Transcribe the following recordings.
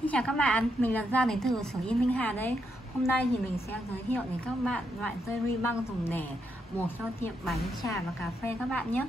Xin chào các bạn, mình là Giang đến từ sở yên Minh Hà đây. Hôm nay thì mình sẽ giới thiệu đến các bạn loại dây ri băng dùng để buộc cho tiệm bánh, trà và cà phê các bạn nhé.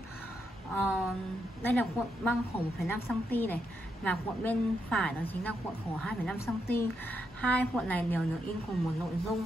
Ờ, Đây là cuộn băng khổ 1,5cm này Và cuộn bên phải đó chính là cuộn khổ 2,5cm Hai cuộn này đều được in cùng một nội dung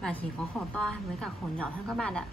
Và chỉ có khổ to với cả khổ nhỏ thôi các bạn ạ.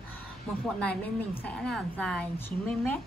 Một cuộn này bên mình sẽ là dài 90m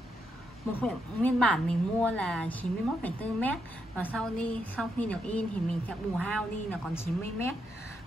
một khoảng nguyên bản mình mua là 91,4m và sau đi sau khi được in thì mình sẽ bù hao đi là còn 90m.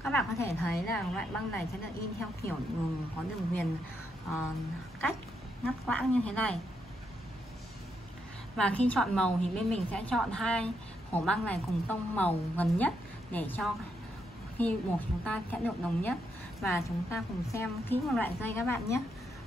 các bạn có thể thấy là loại băng này sẽ được in theo kiểu đường có đường viền uh, cách ngắt quãng như thế này. Và khi chọn màu thì bên mình sẽ chọn hai hổ băng này cùng tông màu gần nhất để cho khi buộc chúng ta sẽ được đồng nhất. Và chúng ta cùng xem kỹ một loại dây các bạn nhé.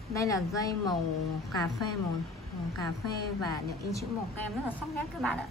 Đây là dây màu cà phê màu Ừ, cà phê và những in chữ màu kem rất là sắc nét các bạn ạ.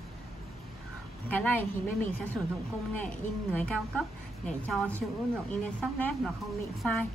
Cái này thì bên mình sẽ sử dụng công nghệ in lưới cao cấp để cho chữ được in lên sắc nét và không bị phai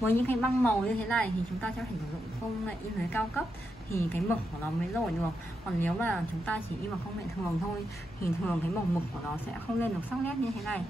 với những cái băng màu như thế này thì chúng ta sẽ phải sử dụng công nghệ in lưới cao cấp thì cái mực của nó mới nổi được. Còn nếu mà chúng ta chỉ in bằng công nghệ thường thôi thì thường cái màu mực của nó sẽ không lên được sắc nét như thế này.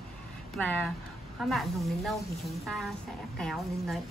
Và các bạn dùng đến đâu thì chúng ta sẽ kéo đến đấy.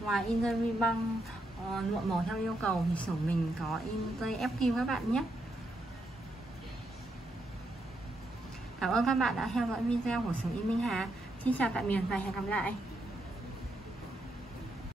Ngoài in dây băng ờ, nhuộm màu theo yêu cầu thì sổ mình có in dây ép kim các bạn nhé. Cảm ơn các bạn đã theo dõi video của sổ in Minh Hà. Xin chào tạm biệt và hẹn gặp lại.